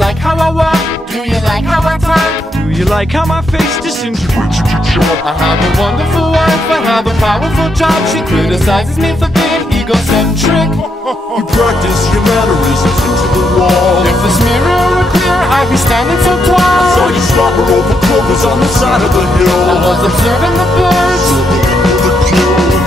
like how I walk? Do you like how I talk? Do you like how my face disintegrates? I have a wonderful wife, I have a powerful job. She criticizes me for being egocentric. You practice your mannerisms into the wall. If this mirror were clear, I'd be standing so tall. I Saw you slobber over clovers on the side of the hill I was observing the birds.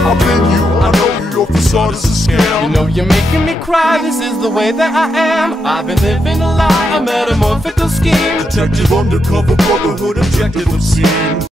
I've been you, I know you, your facade is a You scam. know you're making me cry, this is the way that I am. I've been living a lie, a metamorphical scheme. Detective undercover brotherhood objective obscene.